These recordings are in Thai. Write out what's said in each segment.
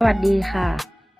สวัสดีค่ะ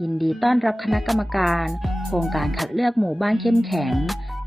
ยินดีต้อนรับคณะกรรมการ โครงการคัดเลือกหมู่บ้านเข้มแข็ง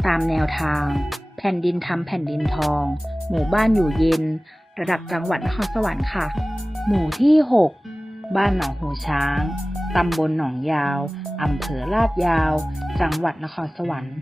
ตามแนวทาง แผ่นดินทำแผ่นดินทอง หมู่บ้านอยู่เย็น ระดับจังหวัดนครสวรรค์ค่ะ หมู่ที่ 6 บ้านหนองหูช้างตำบลหนองยาวอำเภอลาดยาว จังหวัดนครสวรรค์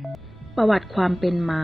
ประวัติความเป็นมา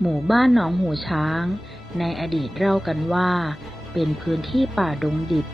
หมู่บ้านหนองหูช้าง ในอดีตเล่ากันว่า เป็นพื้นที่ป่าดงดิบ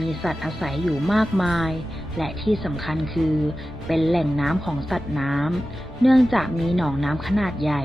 มีสัตว์อาศัยอยู่มากมาย และที่สำคัญคือเป็นแหล่งน้ำของสัตว์น้ำ เนื่องจากมีหนองน้ำขนาดใหญ่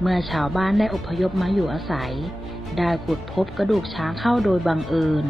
เมื่อชาวบ้านได้อพยพมาอยู่อาศัย ได้ขุดพบกระดูกช้างเข้าโดยบังเอิญ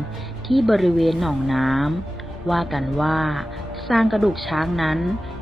ที่บริเวณหนองน้ำ ว่ากันว่าสร้างกระดูกช้างนั้น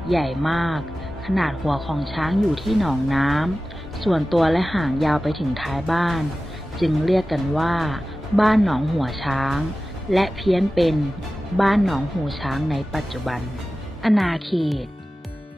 ใหญ่มาก ขนาดหัวของช้างอยู่ที่หนองน้ำ ส่วนตัวและหางยาวไปถึงท้ายบ้าน จึงเรียกกันว่า บ้านหนองหัวช้าง และเพี้ยนเป็นบ้านหนองหูช้างในปัจจุบัน อนาเขต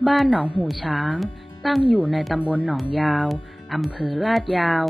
บ้านหนองหูช้าง ตั้งอยู่ในตำบลหนองยาว อำเภอลาดยาว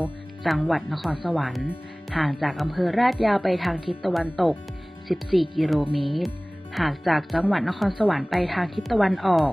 จังหวัดนครสวรรค์ ห่างจากอำเภอลาดยาวไปทางทิศตะวันตก 14 กิโลเมตร หากจากจังหวัดนครสวรรค์ไปทางทิศตะวันออก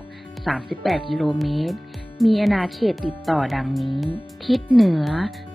38 กิโลเมตร มีอาณาเขตติดต่อดังนี้ ทิศเหนือ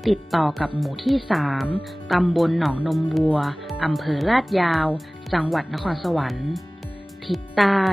ติดต่อกับหมู่ที่ 3 ตำบลหนองนมวัว อำเภอลาดยาว จังหวัดนครสวรรค์ ทิศใต้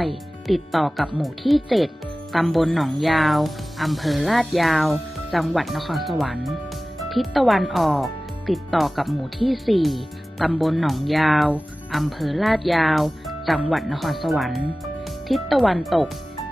ติดต่อกับหมู่ที่ 7 ตำบลหนองยาว อำเภอลาดยาว จังหวัดนครสวรรค์ ทิศตะวันออก ติดต่อกับหมู่ที่ 4 ตำบลหนองยาว อำเภอลาดยาว จังหวัดนครสวรรค์ ทิศตะวันตก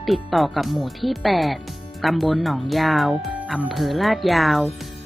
ติดต่อกับหมู่ที่ 8 ตำบลหนองยาว อำเภอลาดยาว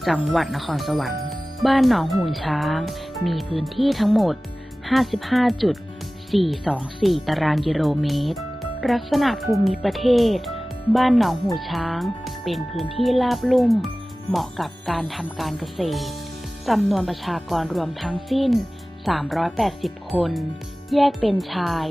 จังหวัดนครสวรรค์ บ้านหนองหูช้าง มีพื้นที่ทั้งหมด 55.424 ตารางกิโลเมตร ลักษณะภูมิประเทศ บ้านหนองหูช้าง เป็นพื้นที่ราบลุ่ม เหมาะกับการทำการเกษตรจำนวนประชากรรวมทั้งสิ้น 380 คน แยกเป็นชาย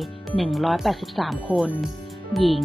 183 คน หญิง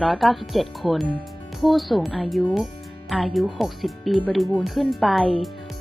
197 คน ผู้สูงอายุ อายุ 60 ปีบริบูรณ์ขึ้นไป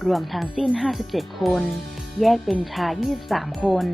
รวมทั้งสิ้น 57 คน แยกเป็นชาย 23 คน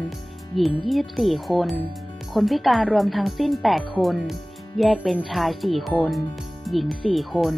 หญิง 24 คน คนพิการรวมทั้งสิ้น 8 คน แยกเป็นชาย 4 คน หญิง 4 คน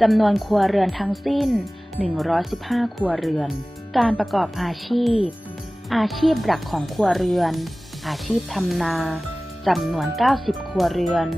จำนวนครัวเรือนทั้งสิ้น 115 ครัวเรือน การประกอบอาชีพ อาชีพหลักของครัวเรือน อาชีพทำนาจำนวน 90 ครัวเรือน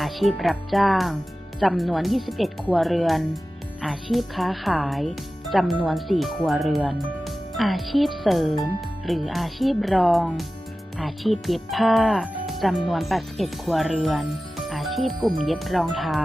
อาชีพรับจ้างจำนวน 21 ครัวเรือน อาชีพค้าขายจำนวน 4 ครัวเรือน อาชีพเสริม หรืออาชีพรอง อาชีพเย็บผ้าจำนวน 81 ครัวเรือน อาชีพกลุ่มเย็บรองเท้า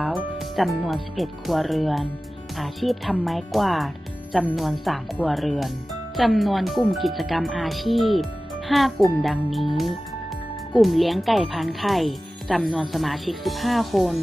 จำนวน 11 ครัวเรือน อาชีพทำไม้กวาดจำนวน 3 ครัวเรือน จำนวนกลุ่มกิจกรรมอาชีพ 5 กลุ่มดังนี้ กลุ่มเลี้ยงไก่พันไข่จำนวนสมาชิก 15 คน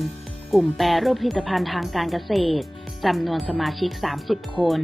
กลุ่มแปรรูปผลิตภัณฑ์ทางการเกษตรจำนวนสมาชิก 30 คน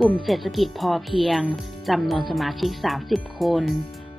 กลุ่มเศรษฐกิจพอเพียงจำนวนสมาชิก 30 คน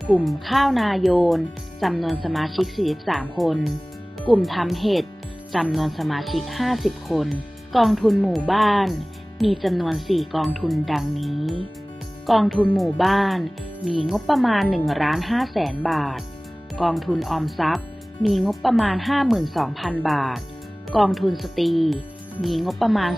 กลุ่มข้าวนาโยนจำนวนสมาชิก 43 คน กลุ่มทำเห็ดจำนวนสมาชิก 50 คน กองทุนหมู่บ้าน มีจำนวน 4 กองทุนดังนี้ กองทุนหมู่บ้าน มีงบประมาณ1ล้าน5แสนบาท กองทุนออมทรัพย์ มีงบประมาณ 52,000 บาท กองทุนสตรี มีงบประมาณ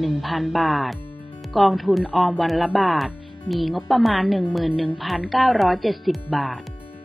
31,000 บาท กองทุนออมวันละบาท มีงบประมาณ 11,970 บาท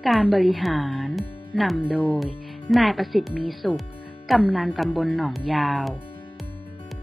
การบริหาร นำโดย นายประสิทธิ์มีสุข กำนันตำบลหนองยาว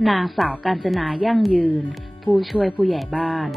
นางสาวกาญจนายั่งยืน ผู้ช่วยผู้ใหญ่บ้าน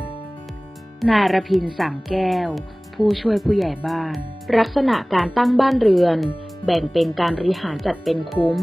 นายรพินสั่งแก้ว ผู้ช่วยผู้ใหญ่บ้าน ลักษณะการตั้งบ้านเรือน แบ่งเป็นการบริหารจัดเป็นคุ้ม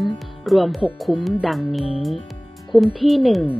รวม6คุ้มดังนี้ คุ้มที่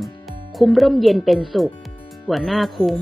1คุ้มร่มเย็นเป็นสุข หัวหน้าคุ้ม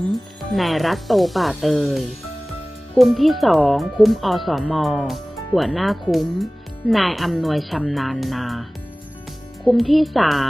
นายรัตโตป่าเตย คุ้มที่2คุ้มอสมหัวหน้าคุ้ม นายอำนวยชำนาญนา คุ้มที่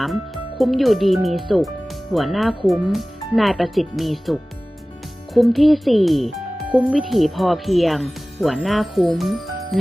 3คุ้มอยู่ดีมีสุข หัวหน้าคุ้ม นายประสิทธิ์มีสุข คุ้มที่ 4 คุ้มวิถีพอเพียง หัวหน้าคุ้ม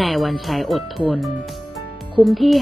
นายวันชัยอดทน คุ้มที่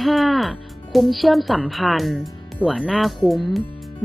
5 คุ้มเชื่อมสัมพันธ์ หัวหน้าคุ้ม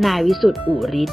นายวิสุทธ์อุริศ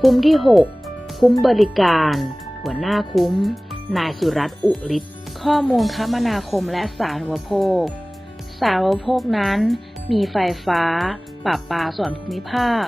คุ้มที่ 6 คุ้มบริการ หัวหน้าคุ้ม นายสุรัตน์อุริศข้อมูลคมนาคมและสาธารณโภค สาธารณโภคนั้น มีไฟฟ้าปรับปาส่วนภูมิภาค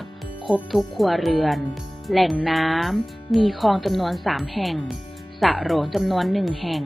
ครบทุกครัวเรือน แหล่งน้ำ มีคลองจำนวน 3 แห่ง สระโหลจำนวน 1 แห่ง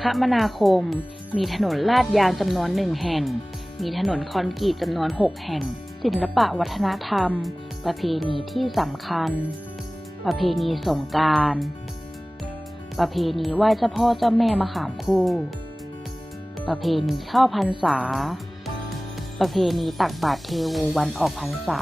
คมนาคม มีถนนลาดยางจำนวน 1 แห่ง มีถนนคอนกรีตจำนวน 6 แห่ง ศิลปะวัฒนธรรม ประเพณีที่สำคัญ ประเพณีสงการประเพณีไหว้เจ้าพ่อเจ้าแม่มะขามคู่ ประเพณีเข้าพรรษา ประเพณีตักบาตรเทโววันออกพรรษา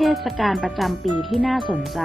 เทศกาลประจำปีที่น่าสนใจ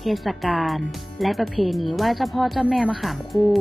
เทศกาลและประเพณีไหว้เจ้าพ่อเจ้าแม่มะขามคู่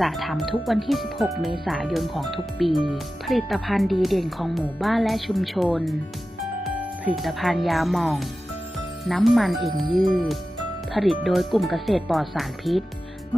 จะทำทุกวันที่ 16 เมษายนของทุกปี ผลิตภัณฑ์ดีเด่นของหมู่บ้านและชุมชน ผลิตภัณฑ์ยาหม่อง น้ำมันเอ็นยืด ผลิตโดยกลุ่มเกษตรปลอดสารพิษ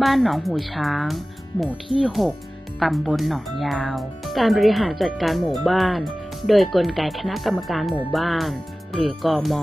บ้านหนองหูช้าง หมู่ที่ 6 ตำบลหนองยาว การบริหารจัดการหมู่บ้าน โดยกลไกคณะกรรมการหมู่บ้าน หรือกอม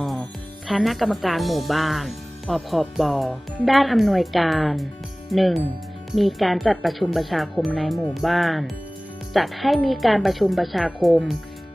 คณะกรรมการหมู่บ้าน อพปด้านอำนวยการ 1. มีการจัดประชุมประชาคมในหมู่บ้าน จัดให้มีการประชุมประชาคม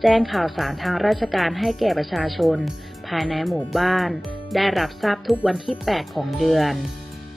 แจ้งข่าวสารทางราชการให้แก่ประชาชน ภายในหมู่บ้าน ได้รับทราบทุกวันที่ 8 ของเดือน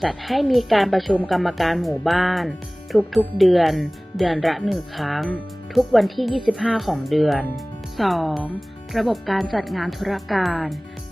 จัดให้มีการประชุมกรรมการหมู่บ้าน ทุกๆเดือน เดือนละหนึ่งครั้ง ทุกวันที่ 25 ของเดือน 2. ระบบการจัดงานธุรการ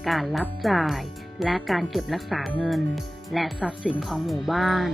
การรับจ่าย และการเก็บรักษาเงิน และทรัพย์สินของหมู่บ้าน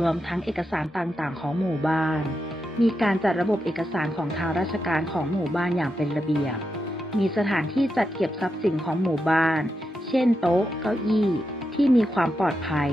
รวมทั้งเอกสารต่างๆ ของหมู่บ้าน มีการจัดระบบเอกสารของทางราชการของหมู่บ้านอย่างเป็นระเบียบ มีสถานที่จัดเก็บทรัพย์สินของหมู่บ้าน เช่น โต๊ะ เก้าอี้ ที่มีความปลอดภัย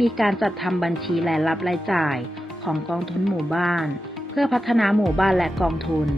มีการจัดทำบัญชีรายรับรายจ่ายของกองทุนหมู่บ้าน เพื่อพัฒนาหมู่บ้านและกองทุน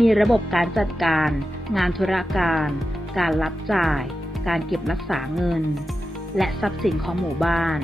มีระบบการจัดการ งานธุรการ การรับจ่าย การเก็บรักษาเงิน และทรัพย์สินของหมู่บ้าน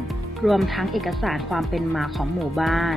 รวมทั้งเอกสารความเป็นมาของหมู่บ้าน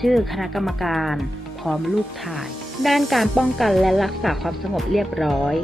ชื่อคณะกรรมการ พร้อมรูปถ่าย ด้านการป้องกันและรักษาความสงบเรียบร้อย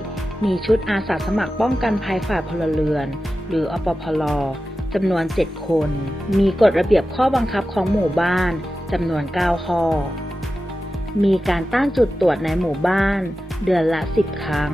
มีชุดอาสาสมัครป้องกันภัยฝ่ายพลเรือน หรืออปพลจำนวน 7 คน มีกฎระเบียบข้อบังคับของหมู่บ้านจำนวน 9 ข้อ มีการตั้งจุดตรวจในหมู่บ้าน เดือนละ 10 ครั้ง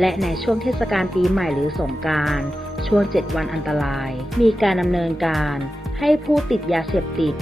และในช่วงเทศกาลปีใหม่หรือสงกรารช่วง 7 วันอันตราย มีการดำเนินการให้ผู้ติดยาเสพติด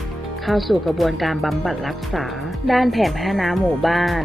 เข้าสู่กระบวนการบำบัดรักษา ด้านแผนพัฒนาหมู่บ้าน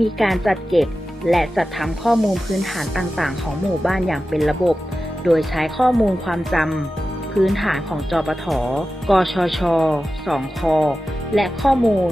มีการจัดเก็บและจัดทำข้อมูลพื้นฐานต่างๆ ของหมู่บ้านอย่างเป็นระบบ โดยใช้ข้อมูลความจำพื้นฐานของจปทกชชสองค และข้อมูล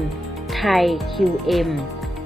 ไทย QM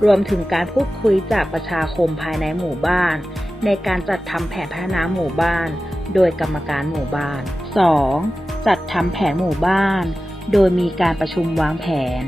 รวมถึงการพูดคุยจากประชาคมภายในหมู่บ้าน ในการจัดทำแผนพัฒนาหมู่บ้าน โดยกรรมการหมู่บ้าน 2. จัดทำแผนหมู่บ้าน โดยมีการประชุมวางแผน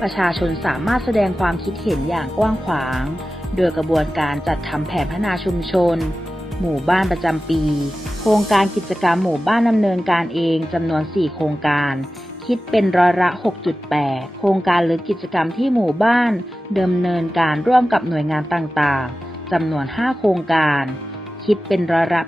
ประชาชนสามารถแสดงความคิดเห็นอย่างกว้างขวาง โดยกระบวนการจัดทำแผนพัฒนาชุมชน หมู่บ้านประจำปี โครงการกิจกรรมหมู่บ้านดำเนินการเองจำนวน 4 โครงการ คิดเป็นร้อยละ 6.8 โครงการหรือกิจกรรมที่หมู่บ้านดำเนินการร่วมกับหน่วยงานต่างๆจำนวน 5 โครงการ คิดเป็นร้อยละ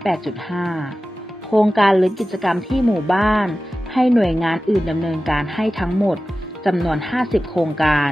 8.5 โครงการหรือกิจกรรมที่หมู่บ้าน ให้หน่วยงานอื่นดำเนินการให้ทั้งหมดจำนวน 50 โครงการ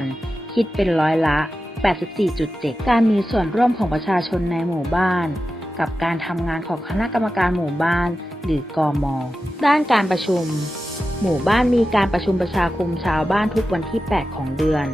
คิดเป็นร้อยละ 84.7 การมีส่วนร่วมของประชาชนในหมู่บ้าน กับการทำงานของคณะกรรมการหมู่บ้าน หรือกอมด้านการประชุม หมู่บ้านมีการประชุมประชาคมชาวบ้านทุกวันที่ 8 ของเดือน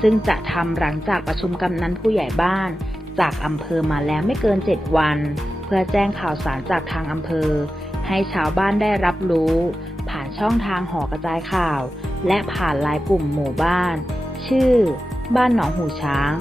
ซึ่งจะทำหลังจากประชุมกำนันผู้ใหญ่บ้าน จากอำเภอมาแล้วไม่เกิน 7 วัน เพื่อแจ้งข่าวสารจากทางอำเภอ ให้ชาวบ้านได้รับรู้ ผ่านช่องทางหอกระจายข่าว และผ่านลน์กลุ่มหมู่บ้าน ชื่อ บ้านหนองหูช้าง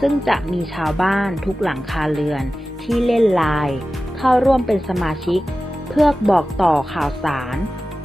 ซึ่งจะมีชาวบ้านทุกหลังคาเรือนที่เล่นลน์เข้าร่วมเป็นสมาชิก เพื่อบอกต่อข่าวสาร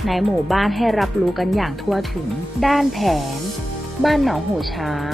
ในหมู่บ้านให้รับรู้กันอย่างทั่วถึง ด้านแผน บ้านหนองหูช้าง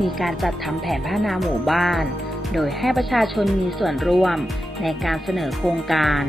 มีการจัดทำแผนพัฒนาหมู่บ้าน โดยให้ประชาชนมีส่วนร่วมในการเสนอโครงการ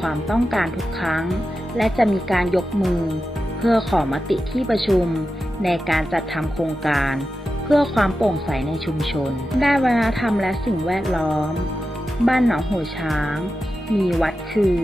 ความต้องการทุกครั้ง และจะมีการยกมือ เพื่อขอมติที่ประชุม ในการจัดทำโครงการ เพื่อความโปร่งใสในชุมชน ด้านวัฒนธรรมและสิ่งแวดล้อม บ้านหนองหูช้าง มีวัดคือ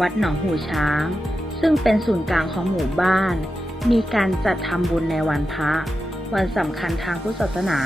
วัดหนองหูช้าง ซึ่งเป็นศูนย์กลางของหมู่บ้าน มีการจัดทำบุญในวันพระ วันสำคัญทางพุทธศาสนา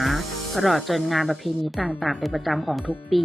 ตลอดจนงานประเพณีต่างๆ เป็นประจำของทุกปี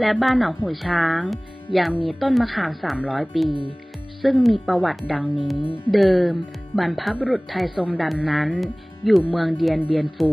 และบ้านหนองหูช้าง ยังมีต้นมะขาม 300 ปี ซึ่งมีประวัติดังนี้ เดิม บรรพบุรุษไทยทรงดำนั้น อยู่เมืองเดียนเบียนฟู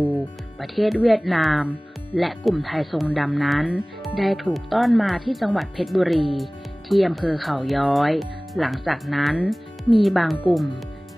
ประเทศเวียดนาม และกลุ่มไทยทรงดำนั้น ได้ถูกต้อนมาที่จังหวัดเพชรบุรี ที่อำเภอเขาย้อย หลังจากนั้นมีบางกลุ่ม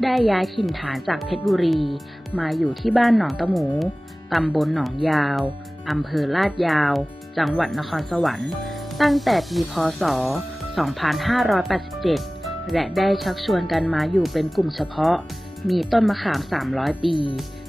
ได้ย้ายถิ่นฐานจากเพชรบุรี มาอยู่ที่บ้านหนองตะหมู ตำบลหนองยาว อำเภอลาดยาว จังหวัดนครสวรรค์ ตั้งแต่ปีพศ 2587 และได้ชักชวนกันมาอยู่เป็นกลุ่มเฉพาะ มีต้นมะขาม 300 ปี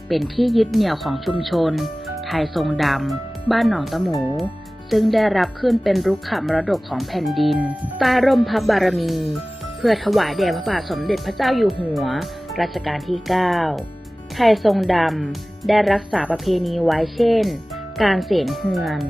เป็นที่ยึดเหนี่ยวของชุมชน ไทยทรงดำ บ้านหนองตะหมู ซึ่งได้รับขึ้นเป็นรุกขมรดกของแผ่นดิน ใต้ร่มพระบารมี เพื่อถวายแด่พระบาทสมเด็จพระเจ้าอยู่หัว รัชกาลที่ 9 ไทยทรงดำได้รักษาประเพณีไว้เช่น การเสนเฮือน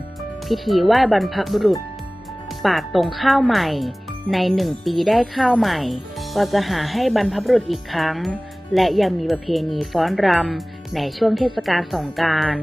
พิธีไหว้บรรพบุรุษ ปาดตรงข้าวใหม่ ในหนึ่งปีได้ข้าวใหม่ ก็จะหาให้บรรพบุรุษอีกครั้ง และยังมีประเพณีฟ้อนรำในช่วงเทศกาลสงการ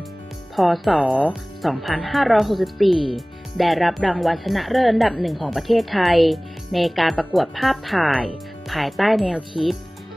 พศ 2564 ได้รับรางวัลชนะเลิศอันดับหนึ่งของประเทศไทย ในการประกวดภาพถ่าย ภายใต้แนวคิด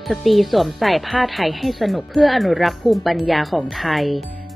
สตรีสวมใส่ผ้าไทยให้สนุกเพื่ออนุรักษ์ภูมิปัญญาของไทย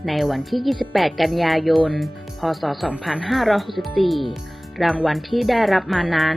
ในวันที่ 28 กันยายน พศ 2564 รางวัลที่ได้รับมานั้น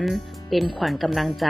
เป็นขวัญกำลังใจ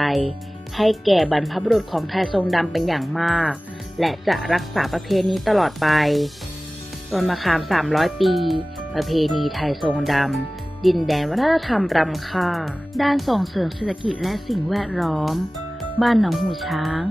ให้แก่บรรพบุรุษของไทยทรงดำเป็นอย่างมาก และจะรักษาประเพณีตลอดไปต้นมะขาม 300 ปี ประเพณีไทยทรงดำ ดินแดนวัฒนธรรมรำค่า ด้านส่งเสริมเศรษฐกิจและสิ่งแวดล้อม บ้านหนองหูช้าง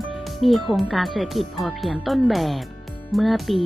มีโครงการเศรษฐกิจพอเพียงต้นแบบ เมื่อปี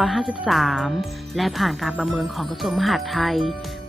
2553 และผ่านการประเมินของกระทรวงมหาดไทย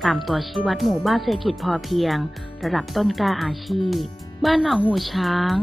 ตามตัวชี้วัดหมู่บ้านเศรษฐกิจพอเพียง ระดับต้นกล้าอาชีพ บ้านหนองหูช้าง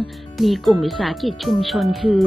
มีกลุ่มวิสาหกิจชุมชนคือ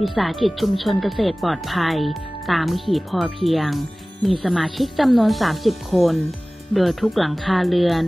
วิสาหกิจชุมชนเกษตรปลอดภัย ตามวิถีพอเพียง มีสมาชิกจำนวน 30 คน โดยทุกหลังคาเรือน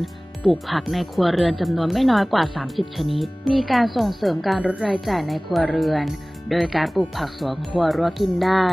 ปลูกผักในครัวเรือนจำนวนไม่น้อยกว่า 30 ชนิด มีการส่งเสริมการลดรายจ่ายในครัวเรือน โดยการปลูกผักสวนครัวรั้วกินได้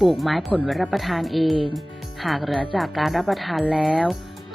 ปลูกไม้ผลไว้รับประทานเอง หากเหลือจากการรับประทานแล้ว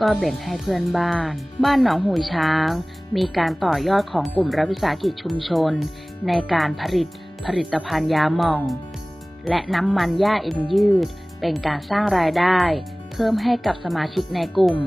ก็แบ่งให้เพื่อนบ้าน บ้านหนองหูช้าง มีการต่อยอดของกลุ่มรัฐวิสาหกิจชุมชน ในการผลิตผลิตภัณฑ์ยาหม่อง และน้ำมันหญ้าเอ็นยืด เป็นการสร้างรายได้ เพิ่มให้กับสมาชิกในกลุ่ม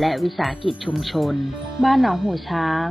และวิสาหกิจชุมชน บ้านหนองหูช้าง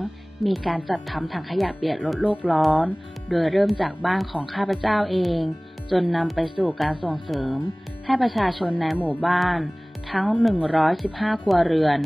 มีการจัดทำถังขยะเปียกลดโลกร้อน โดยเริ่มจากบ้านของข้าพเจ้าเอง จนนำไปสู่การส่งเสริม ให้ประชาชนในหมู่บ้าน ทั้ง 115 ครัวเรือน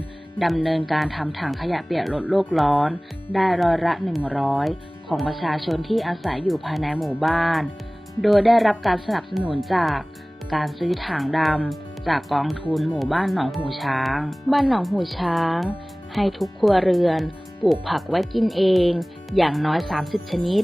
ดำเนินการทำถังขยะเปียกลดโลกร้อน ได้ร้อยละ 100 ของประชาชนที่อาศัยอยู่ภายในหมู่บ้าน โดยได้รับการสนับสนุนจาก การซื้อถังดำจากกองทุนหมู่บ้านหนองหูช้าง บ้านหนองหูช้าง ให้ทุกครัวเรือนปลูกผักไว้กินเอง อย่างน้อย 30 ชนิด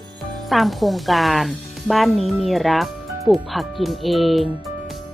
ตามโครงการ บ้านนี้มีรัก ปลูกผักกินเอง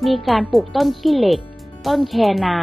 มีการปลูกต้นขี้เหล็ก ต้นแคนา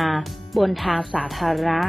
บนทางสาธารณะ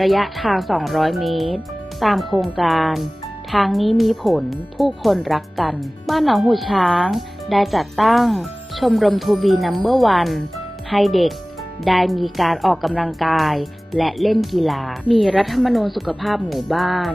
ระยะทาง 200 เมตร ตามโครงการ ทางนี้มีผลผู้คนรักกัน บ้านหนองหูช้างได้จัดตั้ง ชมรมทูบีนัมเบอร์วันให้เด็กได้มีการออกกำลังกายและเล่นกีฬา มีรัฐธรรมนูญสุขภาพหมู่บ้าน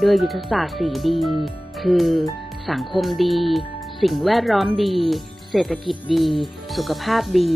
โดยยุทธศาสตร์4ดีคือ สังคมดี สิ่งแวดล้อมดี เศรษฐกิจดี สุขภาพดี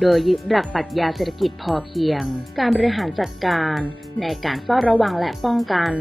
โดยยึดหลักปรัชญาเศรษฐกิจพอเพียง การบริหารจัดการในการเฝ้าระวังและป้องกัน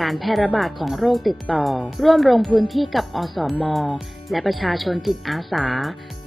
การแพร่ระบาดของโรคติดต่อ ร่วมลงพื้นที่กับอสมและประชาชนจิตอาสา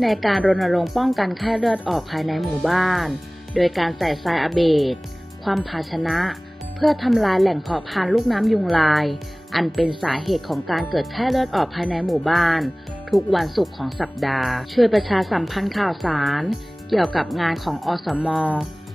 ในการรณรงค์ป้องกันไข้เลือดออกภายในหมู่บ้าน โดยการใส่ทรายอเบดความภาชนะ เพื่อทำลายแหล่งเพาะพันธุ์ลูกน้ำยุงลาย อันเป็นสาเหตุของการเกิดไข้เลือดออกภายในหมู่บ้าน ทุกวันศุกร์ของสัปดาห์ ช่วยประชาสัมพันธ์ข่าวสาร เกี่ยวกับงานของอสม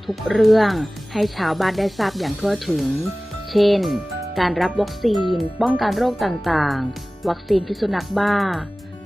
ทุกเรื่องให้ชาวบ้านได้ทราบอย่างทั่วถึง เช่น การรับวัคซีน ป้องกันโรคต่างๆ วัคซีนพิษสุนัขบ้า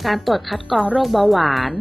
การตรวจคัดกรองโรคเบาหวาน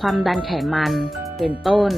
ความดันไขมัน เป็นต้น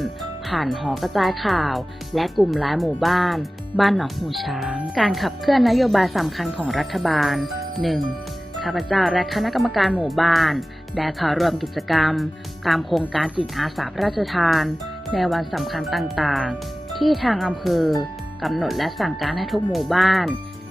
ผ่านหอกระจายข่าว และกลุ่มหลายหมู่บ้าน บ้านหนองหูช้าง การขับเคลื่อนนโยบายสำคัญของรัฐบาล 1. ข้าพเจ้าและคณะกรรมการหมู่บ้านได้เข้าร่วมกิจกรรม ตามโครงการจิตอาสาพระราชทาน ในวันสำคัญต่างๆ ที่ทางอำเภอกำหนดและสั่งการให้ทุกหมู่บ้าน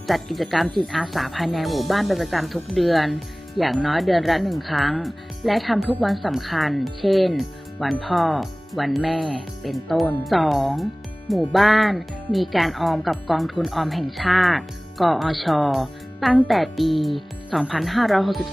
จัดกิจกรรมจิตอาสาภายในหมู่บ้านเป็นประจำทุกเดือน อย่างน้อยเดือนละหนึ่งครั้ง และทำทุกวันสำคัญ เช่น วันพ่อ วันแม่ เป็นต้น 2. หมู่บ้านมีการออมกับกองทุนออมแห่งชาติ กอช ตั้งแต่ปี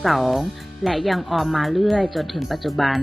2562 และยังออมมาเรื่อยจนถึงปัจจุบัน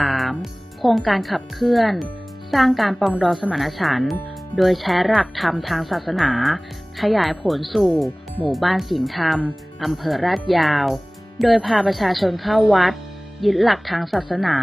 3. โครงการขับเคลื่อน สร้างการปองดองสมานฉันท์โดยใช้หลักธรรมทางศาสนา ขยายผลสู่ หมู่บ้านศีลธรรม อำเภอราดยาว โดยพาประชาชนเข้าวัด ยึดหลักทางศาสนา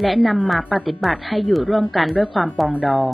และนำมาปฏิบัติให้อยู่ร่วมกันด้วยความปองดอง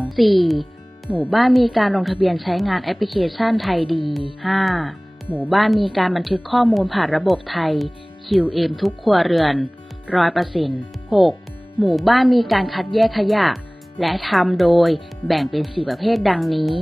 4. หมู่บ้านมีการลงทะเบียนใช้งานแอปพลิเคชันไทยดี 5. หมู่บ้านมีการบันทึกข้อมูลผ่านระบบไทย QM ทุกครัวเรือนรอยประสิน 6. หมู่บ้านมีการคัดแยกขยะ และทำโดยแบ่งเป็น 4 ประเภทดังนี้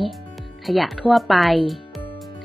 ขยะทั่วไป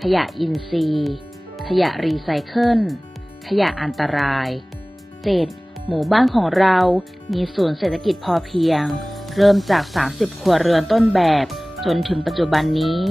ขยะอินทรีย์ ขยะรีไซเคิล ขยะอันตราย 7. หมู่บ้านของเรามีศูนย์เศรษฐกิจพอเพียง เริ่มจาก 30 ครัวเรือนต้นแบบ จนถึงปัจจุบันนี้